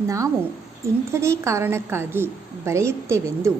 ನಾವು ಇಂಥದೇ ಕಾರಣಕ್ಕಾಗಿ ಬರೆಯುತ್ತೇವೆಂದು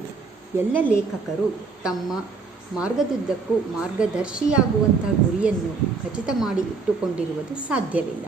ಎಲ್ಲ ಲೇಖಕರು ತಮ್ಮ ಮಾರ್ಗದುದ್ದಕ್ಕೂ ಮಾರ್ಗದರ್ಶಿಯಾಗುವಂಥ ಗುರಿಯನ್ನು ಖಚಿತ ಮಾಡಿ ಇಟ್ಟುಕೊಂಡಿರುವುದು ಸಾಧ್ಯವಿಲ್ಲ.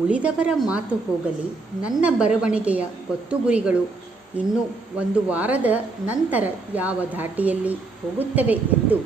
ಉಳಿದವರ ಮಾತು ಹೋಗಲಿ, ನನ್ನ ಬರವಣಿಗೆಯ ಗೊತ್ತುಗುರಿಗಳು ಇನ್ನು ಒಂದು ವಾರದ ನಂತರ ಯಾವ ಧಾಟಿಯಲ್ಲಿ ಹೋಗುತ್ತವೆ ಎಂದು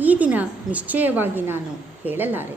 ಈ ದಿನ ನಿಶ್ಚಯವಾಗಿ ನಾನು ಹೇಳಲಾರೆ.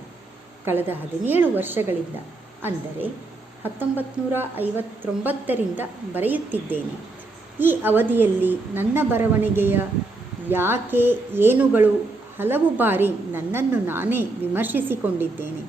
ಕಳೆದ ಹದಿನೇಳು ವರ್ಷಗಳಿಂದ ಅಂದರೆ ಹತ್ತೊಂಬತ್ತು ನೂರ ಐವತ್ತೊಂಬತ್ತರಿಂದ ಬರೆಯುತ್ತಿದ್ದೇನೆ. ಈ ಅವಧಿಯಲ್ಲಿ ನನ್ನ ಬರವಣಿಗೆಯ ಯಾಕೆ ಏನುಗಳು ಹಲವು ಬಾರಿ ನನ್ನನ್ನು ನಾನೇ ವಿಮರ್ಶಿಸಿಕೊಂಡಿದ್ದೇನೆ,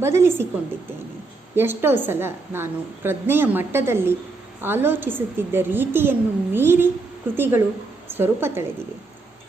ಬದಲಿಸಿಕೊಂಡಿದ್ದೇನೆ. ಎಷ್ಟೋ ಸಲ ನಾನು ಪ್ರಜ್ಞೆಯ ಮಟ್ಟದಲ್ಲಿ ಆಲೋಚಿಸುತ್ತಿದ್ದ ರೀತಿಯನ್ನು ಮೀರಿ ಕೃತಿಗಳು ಸ್ವರೂಪ ತಳೆದಿವೆ.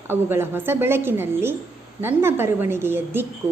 ಅವುಗಳ ಹೊಸ ಬೆಳಕಿನಲ್ಲಿ ನನ್ನ ಬರವಣಿಗೆಯ ದಿಕ್ಕು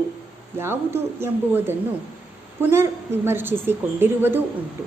ಯಾವುದು ಎಂಬುವುದನ್ನು ಪುನರ್ ವಿಮರ್ಶಿಸಿಕೊಂಡಿರುವುದೂ ಉಂಟು.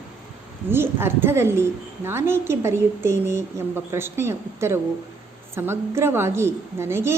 ಈ ಅರ್ಥದಲ್ಲಿ ನಾನೇಕೆ ಬರೆಯುತ್ತೇನೆ ಎಂಬ ಪ್ರಶ್ನೆಯ ಉತ್ತರವು ಸಮಗ್ರವಾಗಿ ನನಗೆ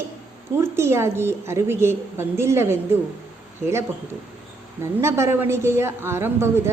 ಪೂರ್ತಿಯಾಗಿ ಅರಿವಿಗೆ ಬಂದಿಲ್ಲವೆಂದು ಹೇಳಬಹುದು. ನನ್ನ ಬರವಣಿಗೆಯ ಆರಂಭದ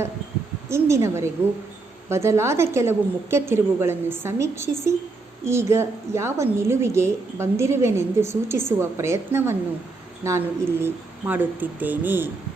ಇಂದಿನವರೆಗೂ ಬದಲಾದ ಕೆಲವು ಮುಖ್ಯ ತಿರುವುಗಳನ್ನು ಸಮೀಕ್ಷಿಸಿ ಈಗ ಯಾವ ನಿಲುವಿಗೆ ಬಂದಿರುವೆನೆಂದು ಸೂಚಿಸುವ ಪ್ರಯತ್ನವನ್ನು ನಾನು ಇಲ್ಲಿ ಮಾಡುತ್ತಿದ್ದೇನೆ.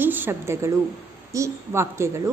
ಈ ಶಬ್ದಗಳು, ಈ ವಾಕ್ಯಗಳು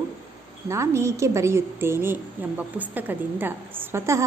ನಾನೇಕೆ ಬರೆಯುತ್ತೇನೆ ಎಂಬ ಪುಸ್ತಕದಿಂದ ಸ್ವತಃ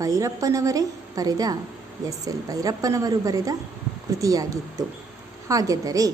ಭೈರಪ್ಪನವರೇ ಬರೆದ, ಎಸ್ ಎಲ್ ಭೈರಪ್ಪನವರು ಬರೆದ ಕೃತಿಯಾಗಿತ್ತು. ಹಾಗೆಂದರೆ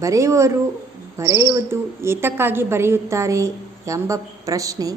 ಬರೆಯುವರು ಬರೆಯುವುದು ಏತಕ್ಕಾಗಿ ಬರೆಯುತ್ತಾರೆ ಎಂಬ ಪ್ರಶ್ನೆ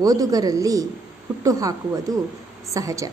ಓದುಗರಲ್ಲಿ ಹುಟ್ಟುಹಾಕುವುದು ಸಹಜ.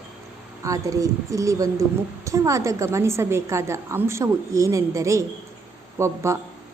ಆದರೆ ಇಲ್ಲಿ ಒಂದು ಮುಖ್ಯವಾದ ಗಮನಿಸಬೇಕಾದ ಅಂಶವು ಏನೆಂದರೆ ಒಬ್ಬ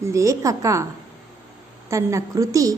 ಲೇಖಕ ತನ್ನ ಕೃತಿ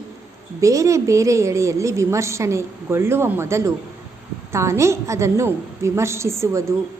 ಬೇರೆ ಬೇರೆ ಎಳೆಯಲ್ಲಿ ವಿಮರ್ಶನೆಗೊಳ್ಳುವ ಮೊದಲು ತಾನೇ ಅದನ್ನು ವಿಮರ್ಶಿಸುವುದು.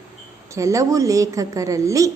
ಕೆಲವು ಲೇಖಕರಲ್ಲಿ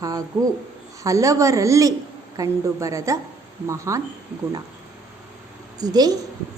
ಹಾಗೂ ಹಲವರಲ್ಲಿ ಕಂಡುಬರದ ಮಹಾನ್ ಗುಣ. ಇದೇ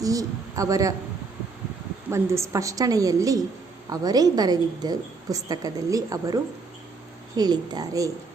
ಈ ಅವರ ಒಂದು ಸ್ಪಷ್ಟನೆಯಲ್ಲಿ ಅವರೇ ಬರೆದಿದ್ದ ಪುಸ್ತಕದಲ್ಲಿ ಅವರು ಹೇಳಿದ್ದಾರೆ.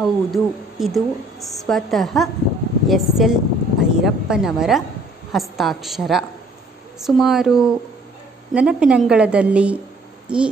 ಹೌದು, ಇದು ಸ್ವತಃ ಎಸ್ ಎಲ್ ಭೈರಪ್ಪನವರ ಹಸ್ತಾಕ್ಷರ. ಸುಮಾರು ನೆನಪಿನಂಗಳದಲ್ಲಿ ಈ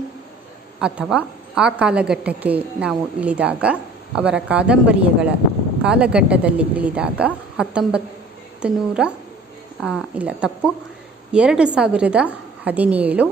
ಅಥವಾ ಆ ಕಾಲಘಟ್ಟಕ್ಕೆ ನಾವು ಇಳಿದಾಗ, ಅವರ ಕಾದಂಬರಿಗಳ ಕಾಲಘಟ್ಟದಲ್ಲಿ ಇಳಿದಾಗ ಹತ್ತೊಂಬತ್ತು ನೂರ ಇಲ್ಲ, ತಪ್ಪು, ಎರಡು ಸಾವಿರದ ಹದಿನೇಳು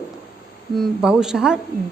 ಬಹುಶಃ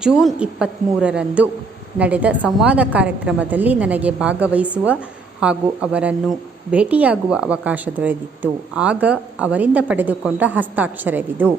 ಜೂನ್ ಇಪ್ಪತ್ತ್ಮೂರರಂದು ನಡೆದ ಸಂವಾದ ಕಾರ್ಯಕ್ರಮದಲ್ಲಿ ನನಗೆ ಭಾಗವಹಿಸುವ ಹಾಗೂ ಅವರನ್ನು ಭೇಟಿಯಾಗುವ ಅವಕಾಶ ದೊರೆತಿತ್ತು ಆಗ ಅವರಿಂದ ಪಡೆದುಕೊಂಡ ಹಸ್ತಾಕ್ಷರವಿದು.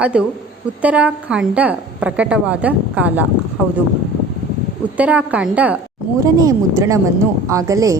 ಅದು ಉತ್ತರಾಖಂಡ ಪ್ರಕಟವಾದ ಕಾಲ. ಹೌದು. ಉತ್ತರಾಖಂಡ ಮೂರನೇ ಮುದ್ರಣವನ್ನು ಆಗಲೇ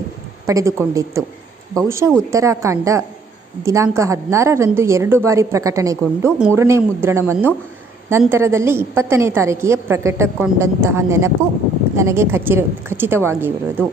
ಪಡೆದುಕೊಂಡಿತ್ತು. ಬಹುಶಃ ಉತ್ತರಾಖಂಡ ದಿನಾಂಕ ಹದಿನಾರರಂದು ಎರಡು ಬಾರಿ ಪ್ರಕಟಣೆಗೊಂಡು ಮೂರನೇ ಮುದ್ರಣವನ್ನು ನಂತರದಲ್ಲಿ ಇಪ್ಪತ್ತನೇ ತಾರೀಕಿಗೆ ಪ್ರಕಟಗೊಂಡಂತಹ ನೆನಪು ನನಗೆ ಖಚಿರ, ಖಚಿತವಾಗಿರುವುದು.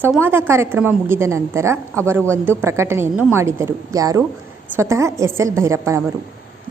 ಸಂವಾದ ಕಾರ್ಯಕ್ರಮ ಮುಗಿದ ನಂತರ ಅವರು ಒಂದು ಪ್ರಕಟಣೆಯನ್ನು ಮಾಡಿದರು. ಯಾರು? ಸ್ವತಃ ಎಸ್ ಎಲ್ ಭೈರಪ್ಪನವರು.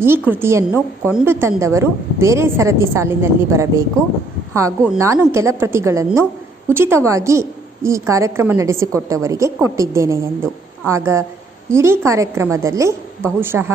ಈ ಕೃತಿಯನ್ನು ಕೊಂಡು ತಂದವರು ಬೇರೆ ಸರತಿ ಸಾಲಿನಲ್ಲಿ ಬರಬೇಕು ಹಾಗೂ ನಾನು ಕೆಲ ಪ್ರತಿಗಳನ್ನು ಉಚಿತವಾಗಿ ಈ ಕಾರ್ಯಕ್ರಮ ನಡೆಸಿಕೊಟ್ಟವರಿಗೆ ಕೊಟ್ಟಿದ್ದೇನೆ ಎಂದು. ಆಗ ಇಡೀ ಕಾರ್ಯಕ್ರಮದಲ್ಲಿ ಬಹುಶಃ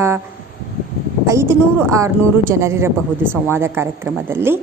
ಐದುನೂರು ಆರುನೂರು ಜನರಿರಬಹುದು ಸಂವಾದ ಕಾರ್ಯಕ್ರಮದಲ್ಲಿ.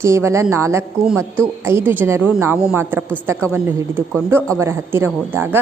ಕೇವಲ ನಾಲ್ಕು ಮತ್ತು ಐದು ಜನರು ನಾವು ಮಾತ್ರ ಪುಸ್ತಕವನ್ನು ಹಿಡಿದುಕೊಂಡು ಅವರ ಹತ್ತಿರ ಹೋದಾಗ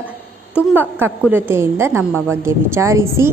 ತುಂಬ ಕಕ್ಕುಲತೆಯಿಂದ ನಮ್ಮ ಬಗ್ಗೆ ವಿಚಾರಿಸಿ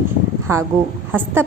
ಹಾಗೂ ಹಸ್ತ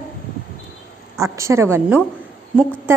ಅಕ್ಷರವನ್ನು ಮುಕ್ತ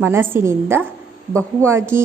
ಮನಸ್ಸಿನಿಂದ ಬಹುವಾಗಿ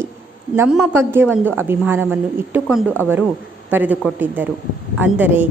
ನಮ್ಮ ಬಗ್ಗೆ ಒಂದು ಅಭಿಮಾನವನ್ನು ಇಟ್ಟುಕೊಂಡು ಅವರು ಬರೆದುಕೊಟ್ಟಿದ್ದರು. ಅಂದರೆ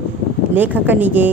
ಲೇಖಕನಿಗೆ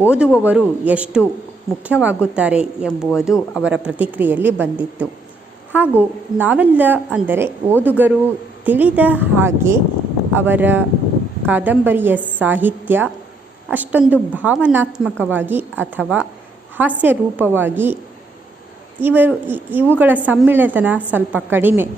ಓದುವವರು ಎಷ್ಟು ಮುಖ್ಯವಾಗುತ್ತಾರೆ ಎಂಬುವುದು ಅವರ ಪ್ರತಿಕ್ರಿಯೆಯಲ್ಲಿ ಬಂದಿತ್ತು. ಹಾಗೂ ನಾವೆಲ್ಲ ಅಂದರೆ ಓದುಗರು ತಿಳಿದ ಹಾಗೆ ಅವರ ಕಾದಂಬರಿಯ ಸಾಹಿತ್ಯ ಅಷ್ಟೊಂದು ಭಾವನಾತ್ಮಕವಾಗಿ ಅಥವಾ ಹಾಸ್ಯರೂಪವಾಗಿ ಇವರು ಇ- ಇವುಗಳ ಸಮ್ಮಿಳಿತನ ಸ್ವಲ್ಪ ಕಡಿಮೆ.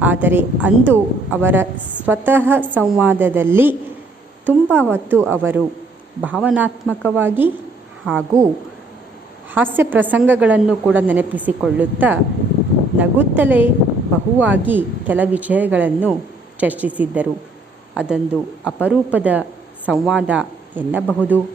ಆದರೆ ಅಂದು ಅವರ ಸ್ವತಃ ಸಂವಾದದಲ್ಲಿ ತುಂಬ ಹೊತ್ತು ಅವರು ಭಾವನಾತ್ಮಕವಾಗಿ ಹಾಗೂ ಹಾಸ್ಯ ಪ್ರಸಂಗಗಳನ್ನು ಕೂಡ ನೆನಪಿಸಿಕೊಳ್ಳುತ್ತಾ ನಗುತ್ತಲೇ ಬಹುವಾಗಿ ಕೆಲ ವಿಷಯಗಳನ್ನು ಚರ್ಚಿಸಿದ್ದರು. ಅದೊಂದು ಅಪರೂಪದ ಸಂವಾದ ಎನ್ನಬಹುದು.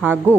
ಹಾಗೂ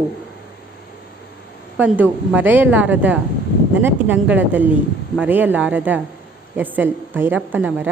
ಒಂದು ಮರೆಯಲಾರದ ನೆನಪಿನಂಗಳದಲ್ಲಿ ಮರೆಯಲಾರದ ಎಸ್. ಎಲ್. ಭೈರಪ್ಪನವರ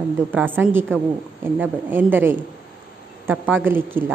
ಒಂದು ಪ್ರಾಸಂಗಿಕವು ಎನ್ನಬ, ಎಂದರೆ ತಪ್ಪಾಗಲಿಕ್ಕಿಲ್ಲ.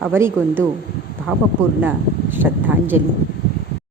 ಅವರಿಗೊಂದು ಭಾವಪೂರ್ಣ श्रद्धांजलि।